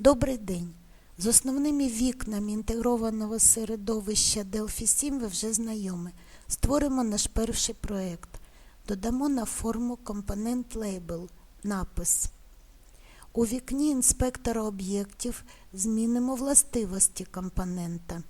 Добрий день! З основними вікнами інтегрованого середовища Delphi 7 ви вже знайомі. Створимо наш перший проєкт. Додамо на форму компонент Label напис. У вікні інспектора об'єктів змінимо властивості компонента.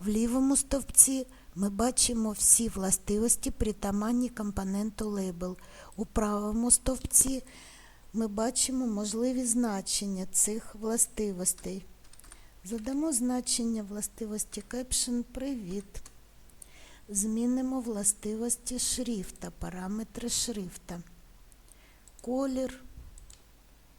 В лівому стовпці ми бачимо всі властивості притаманні компоненту Label. У правому стовпці ми бачимо можливі значення цих властивостей. Задамо значення властивості Caption Привіт. Змінимо властивості шрифта, параметри шрифта. Колір,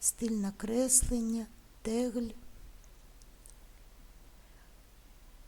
стиль накреслення, тегль.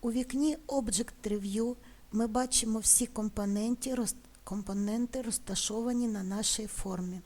У вікні Object Review ми бачимо всі компоненти, компоненти розташовані на нашій формі.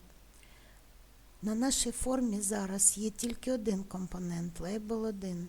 На нашій формі зараз є тільки один компонент, лейбл 1.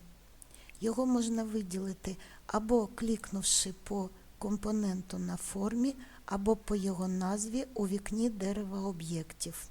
Його можна виділити або клікнувши по компоненту на формі, або по його назві у вікні дерева об'єктів.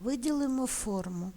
Виділимо форму,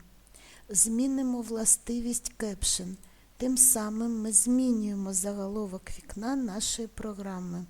змінимо властивість Caption. Тим самим ми змінюємо заголовок вікна нашої програми.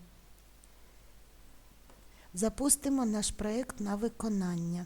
Запустимо наш проєкт на виконання.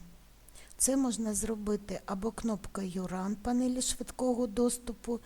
Це можна зробити або кнопкою Run панелі швидкого доступу,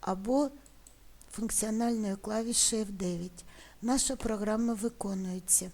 або функціональною клавішею F9. Наша програма виконується.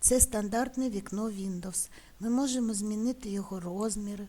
Це стандартне вікно Windows. Ми можемо змінити його розміри,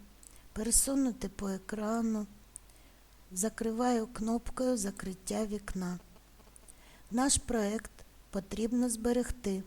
пересунути по екрану. Закриваю кнопкою закриття вікна. Наш проект потрібно зберегти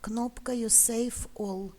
кнопкою Save All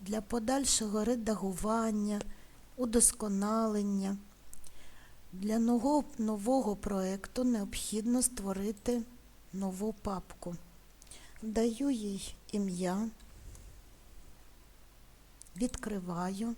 для подальшого редагування, удосконалення. Для нового, проєкту необхідно створити нову папку. Даю їй ім'я, відкриваю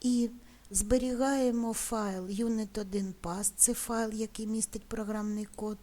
і зберігаємо файл unit1pass, це файл, який містить програмний код,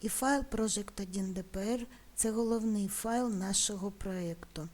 і файл project1dpr це головний файл нашого проєкту.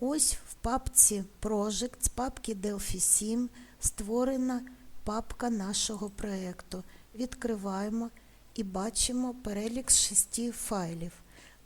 Ось в папці Project з папки Delphi 7 створена папка нашого проєкту. Відкриваємо і бачимо перелік шести файлів.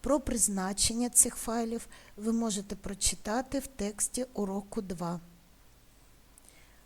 Про призначення цих файлів ви можете прочитати в тексті уроку 2.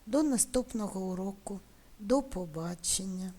До наступного уроку. До побачення!